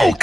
Guys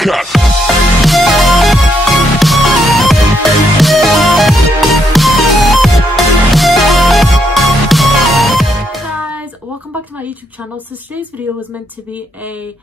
welcome back to my youtube channel. So today's video was meant to be a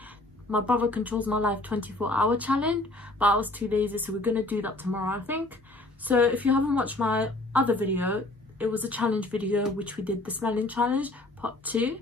my brother controls my life 24 hour challenge but i was too lazy so we're gonna do that tomorrow i think. So if you haven't watched my other video it was a challenge video which we did the smelling challenge part two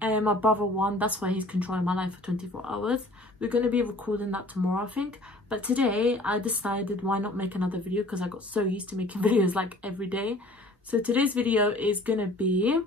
and my brother won that's why he's controlling my life for 24 hours. We're going to be recording that tomorrow i think. But today i decided why not make another video because i got so used to making videos like every day. So today's video is going to be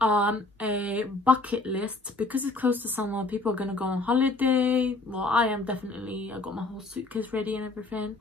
um a bucket list. Because it's close to summer people are gonna go on holiday. Well i am definitely. I got my whole suitcase ready and everything.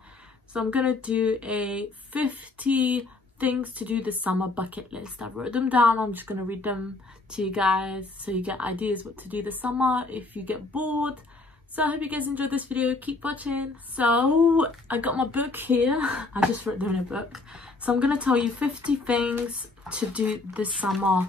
So i'm gonna do a 50 things to do this summer bucket list. I wrote them down. I'm just gonna read them to you guys so you get ideas what to do this summer if you get bored. So i hope you guys enjoyed this video. Keep watching. So i got my book here. I just wrote them in a book. So i'm gonna tell you 50 things to do this summer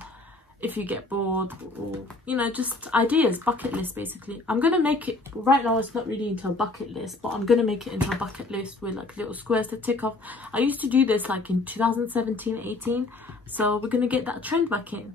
if you get bored or you know just ideas bucket list basically. I'm gonna make it right now it's not really into a bucket list but i'm gonna make it into a bucket list with like little squares to tick off. I used to do this like in 2017 18 so we're gonna get that trend back in.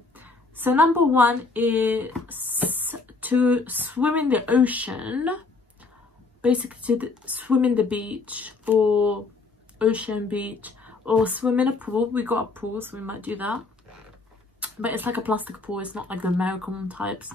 So number one is to swim in the ocean basically to swim in the beach or ocean beach or swim in a pool. We got a pool so we might do that but it's like a plastic pool it's not like the american types.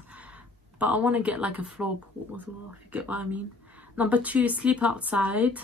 But i want to get like a floor pool as well if you get what i mean. Number two sleep outside.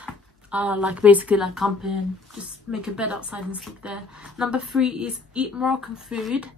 Uh like basically like camping just make a bed outside and sleep there. Number three is eat moroccan food.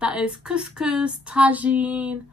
That is couscous tagine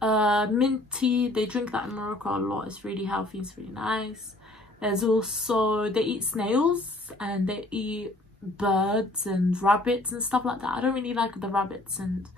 uh tea. they drink that in morocco a lot it's really healthy it's really nice. There's also they eat snails and they eat birds and rabbits and stuff like that. I don't really like the rabbits and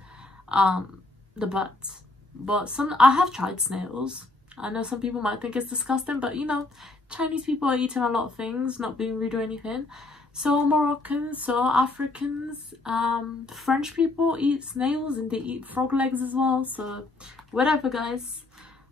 um the birds. But some I have tried snails. I know some people might think it's disgusting, but you know, Chinese people are eating a lot of things, not being rude or anything. So Moroccans, so Africans, um, French people eat snails and they eat frog legs as well. So whatever guys.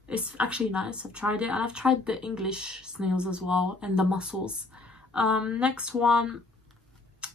It's actually nice. I've tried it and I've tried the English snails as well and the mussels. Um, next one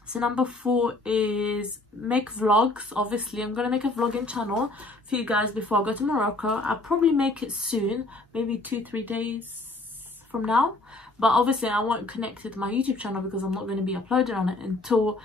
so number four is make vlogs. Obviously i'm gonna make a vlogging channel for you guys before i go to morocco. I'll probably make it soon maybe two three days from now. But obviously i won't connect it to my youtube channel because i'm not going to be uploading on it until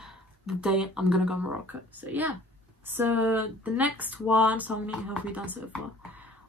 the day i'm gonna go to morocco. So yeah. So the next one so many have we done so far?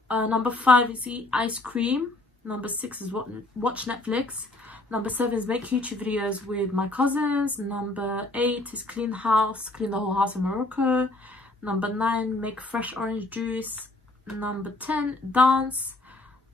Uh, number five is eat ice cream. Number six is what watch netflix Number seven is make YouTube videos with my cousins. Number eight is clean house, clean the whole house in Morocco. Number nine, make fresh orange juice. Number 10, dance.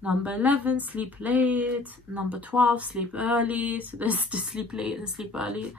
Number 11, sleep late. Number 12, sleep early. So there's to sleep late and sleep early.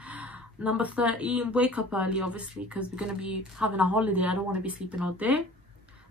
Number 13, wake up early, obviously, because we're going to be having a holiday. I don't want to be sleeping all day.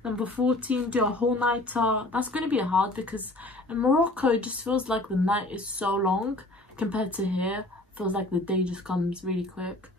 Number 14, do a whole nighter. That's going to be hard because in Morocco, it just feels like the night is so long compared to here. It feels like the day just comes really quick.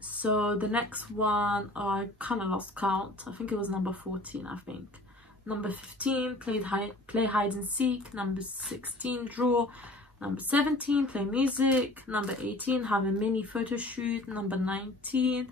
So the next one, oh, I kind of lost count. I think it was number 14, I think. Number 15, play, hide, play hide and seek. Number 16, draw. Number 17, play music. Number 18, have a mini photo shoot. Number 19,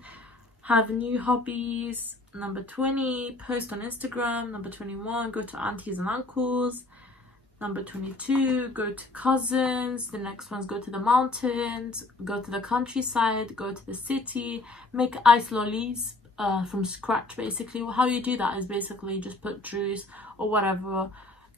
have new hobbies number 20 post on instagram. Number 21 go to aunties and uncles. Number 22 go to cousins. The next one's go to the mountains. Go to the countryside. Go to the city. Make ice lollies uh, from scratch basically. How you do that is basically just put juice or whatever.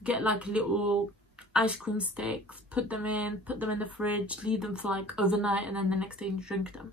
Get like little ice cream sticks put them in put them in the fridge leave them for like overnight and then the next day you drink them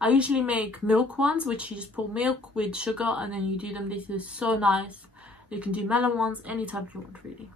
I usually make milk ones, which you just pour milk with sugar and then you do them. This is so nice. You can do melon ones, any type you want really.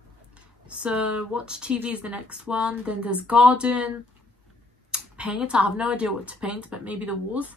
So watch TV is the next one. Then there's garden, paint. I have no idea what to paint, but maybe the walls.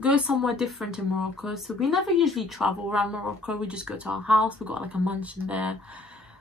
Go somewhere different in Morocco. So we never usually travel around Morocco. We just go to our house. We've got like a mansion there.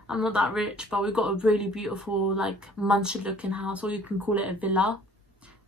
I'm not that rich, but we've got a really beautiful like mansion looking house, or you can call it a villa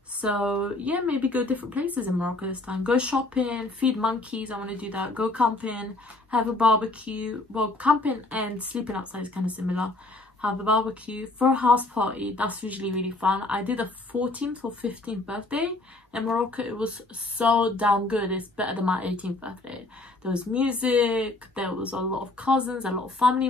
so yeah maybe go different places in morocco this time. Go shopping feed monkeys i want to do that. Go camping have a barbecue. Well camping and sleeping outside is kind of similar. Have a barbecue for a house party that's usually really fun. I did a 14th or 15th birthday in morocco. It was so damn good. It's better than my 18th birthday. There was music there was a lot of cousins a lot of family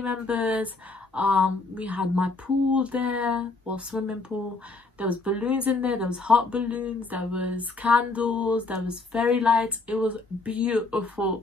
members um we had my pool there or swimming pool. There was balloons in there there was hot balloons there was candles there was fairy lights. It was beautiful.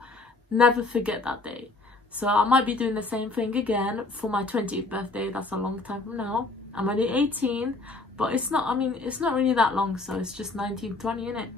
Never forget that day. So i might be doing the same thing again for my 20th birthday. That's a long time from now. I'm only 18 but it's not i mean it's not really that long so it's just 19 20 in it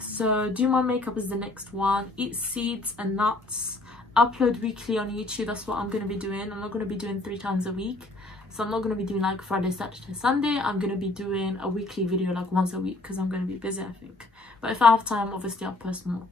so do my makeup is the next one. Eat seeds and nuts upload weekly on youtube that's what i'm going to be doing. I'm not going to be doing three times a week. So i'm not going to be doing like friday saturday sunday. I'm going to be doing a weekly video like once a week because i'm going to be busy i think. But if i have time obviously i'll post more.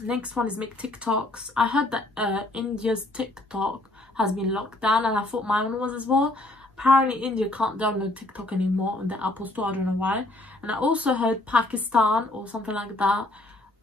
Next one is make tiktoks. I heard that uh india's tiktok has been locked down and i thought mine was as well. Apparently india can't download tiktok anymore on the apple store i don't know why. And i also heard pakistan or something like that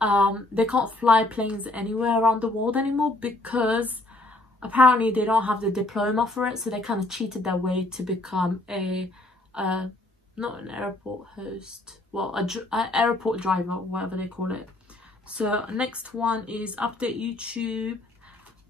um they can't fly planes anywhere around the world anymore because apparently they don't have the diploma for it so they kind of cheated their way to become a uh not an airport host well a, a airport driver whatever they call it. So next one is update youtube.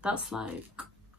That's like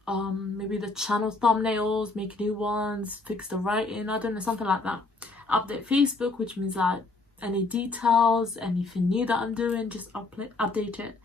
um maybe the channel thumbnails make new ones fix the writing i don't know something like that. Update facebook which means like any details anything new that i'm doing just update it.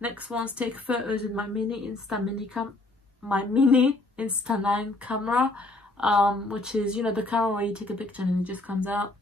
Next one's take photos with my mini insta mini cam my mini Instax 9 camera um which is you know the camera where you take a picture and it just comes out.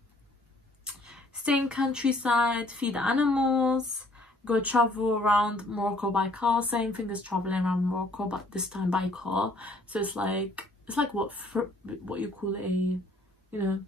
Stay in countryside feed animals go travel around morocco by car same thing as traveling around morocco but this time by car. So it's like it's like what what you call a you know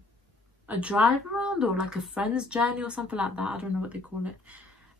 a drive around or like a friend's journey or something like that. I don't know what they call it.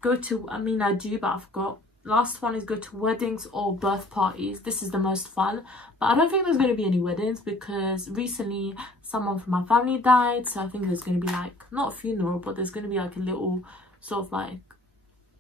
Go to i mean i do but i forgot. Last one is go to weddings or birth parties. This is the most fun but i don't think there's going to be any weddings because recently someone from my family died so i think there's going to be like not a funeral but there's going to be like a little sort of like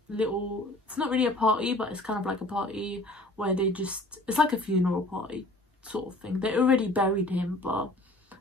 little it's not really a party but it's kind of like a party where they just it's like a funeral party sort of thing. They already buried him but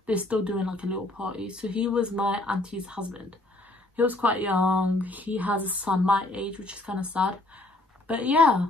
they're still doing like a little party. So he was my auntie's husband. He was quite young. He has a son my age which is kind of sad. But yeah.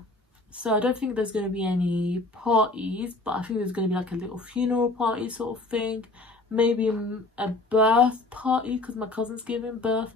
So i don't think there's going to be any parties but i think there's going to be like a little funeral party sort of thing. Maybe a birth party because my cousin's giving birth.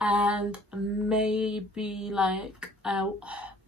And maybe like a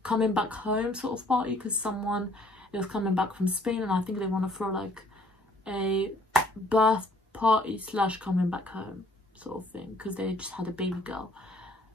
coming back home sort of party because someone is coming back from Spain and I think they want to throw like a birth party slash coming back home sort of thing because they just had a baby girl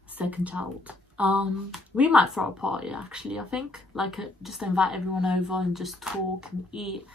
second child. Um we might throw a party actually i think. Like a, uh, just invite everyone over and just talk and eat.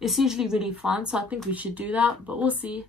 It's usually really fun so i think we should do that but we'll see.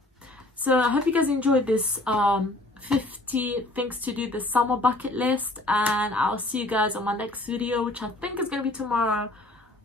So i hope you guys enjoyed this um 50 things to do the summer bucket list and i'll see you guys on my next video which i think is gonna be tomorrow.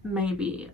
Maybe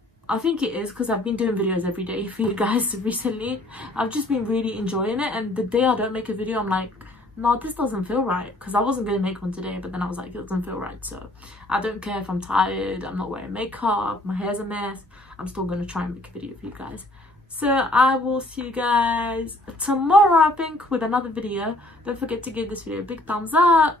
i think it is because i've been doing videos every day for you guys recently. I've just been really enjoying it and the day i don't make a video i'm like no this doesn't feel right. Because i wasn't gonna make one today but then i was like it doesn't feel right so i don't care if i'm tired i'm not wearing makeup my hair's a mess i'm still gonna try and make a video for you guys. So i will see you guys tomorrow i think with another video. Don't forget to give this video a big thumbs up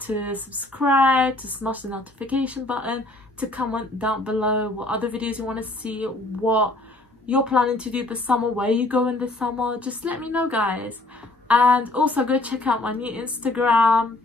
to subscribe to smash the notification button to comment down below what other videos you want to see what you're planning to do this summer where you go in this summer just let me know guys. And also go check out my new instagram.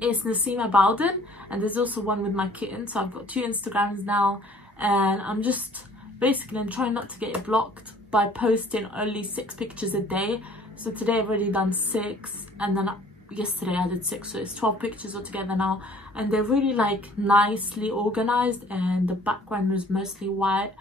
It's Nassima Bawden and there's also one with my kitten so i've got two instagrams now. And i'm just basically i'm trying not to get blocked by posting only six pictures a day. So today i've already done six and then yesterday i did six so it's 12 pictures altogether now. And they're really like nicely organized and the background was mostly white.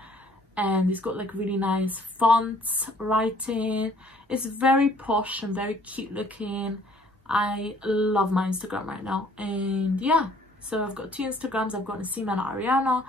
And it's got like really nice fonts writing. It's very posh and very cute looking. I love my instagram right now. And yeah. So i've got two instagrams. I've got Nassima and ariana.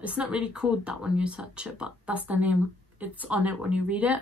It's not really called that when you search it but that's the name. It's on it when you read it.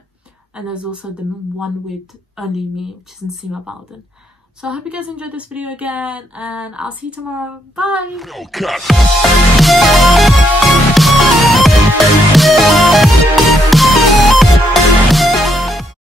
And there's also the one with only me which is Nassima Bawden. So I hope you guys enjoyed this video again and I'll see you tomorrow. Bye!